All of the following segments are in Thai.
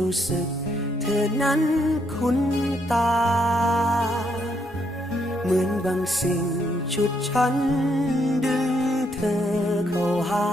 รู้สึก เธอนั้นคุ้นตา เหมือนบางสิ่งชุดฉัน ดึงเธอเข้าหา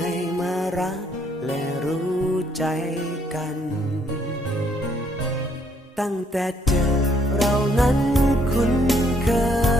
ให้มารักและรู้ใจกัน ตั้งแต่เจอเรานั้นคุ้นเคย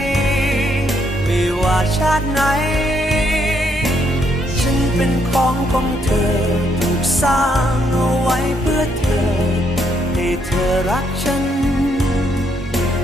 ชาติไหน ฉันเป็นของของเธอถูกสร้างเอาไว้เพื่อเธอ ให้เธอรักฉัน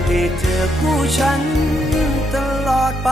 ให้เธอคู่ฉันตลอดไป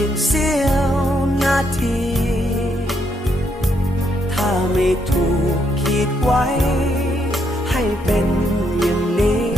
พียงเสี้ยวนาที ถ้าไม่ถูกขีดไว้ ให้เป็นอย่างนี้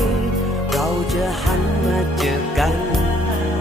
เราจะหันมาเจอกัน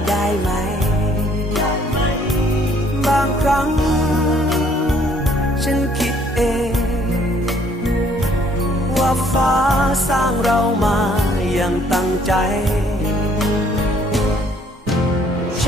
ได้ไหม บางครั้ง ฉันคิดเอง ว่าฟ้าสร้างเรามาอย่างตั้งใจ